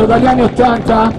indietro dagli anni 80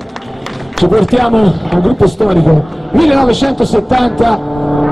ci portiamo a un gruppo storico. 1970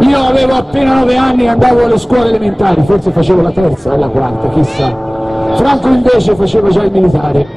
io avevo appena 9 anni e andavo alle scuole elementari. Forse facevo la terza o la quarta chissà. Franco invece faceva già il militare.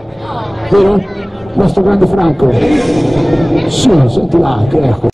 Vero? il nostro grande Franco. Sì, senti là, ecco.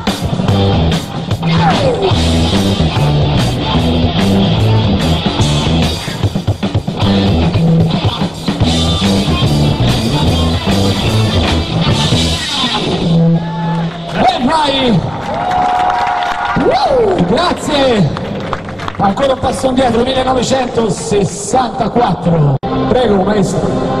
ancora un passo indietro 1964 prego maestro.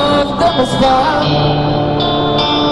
Of the Mustang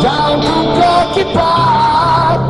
down to Gorky Park.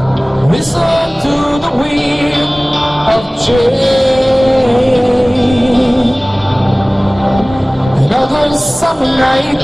Listen to the wind of change. Another summer night,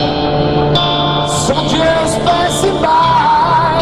soldiers passing by.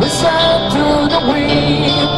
Listen to the wind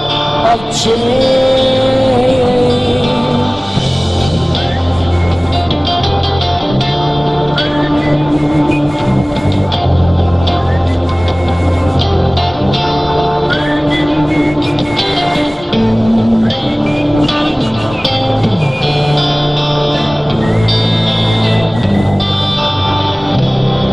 of change.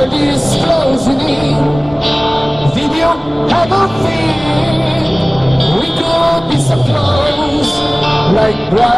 melody is. Did you ever feel we could be so close, like brothers?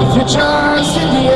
The future's in the air.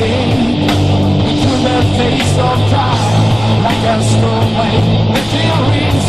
just to make the theories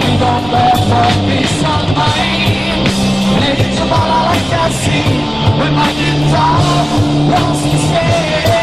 We don't bear for peace of mind And it's I can see When my guitar wants to stay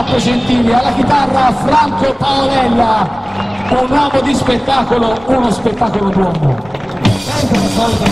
Rocco Gentili, alla chitarra Franco Paolella, un uomo di spettacolo, uno spettacolo d'uomo. Sempre la solita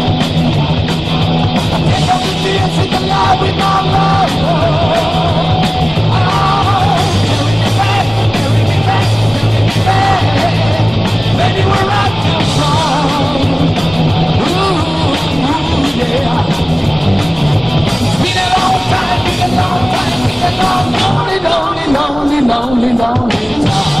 lonely, lonely, lonely, lonely, lonely time.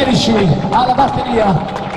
Merici alla batteria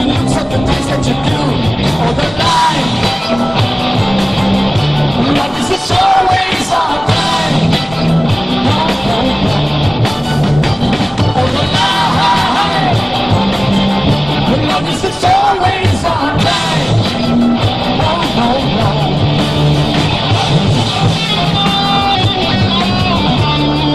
Taking out the things that you do.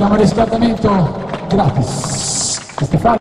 Abbiamo riscaldamento gratis. Stefano.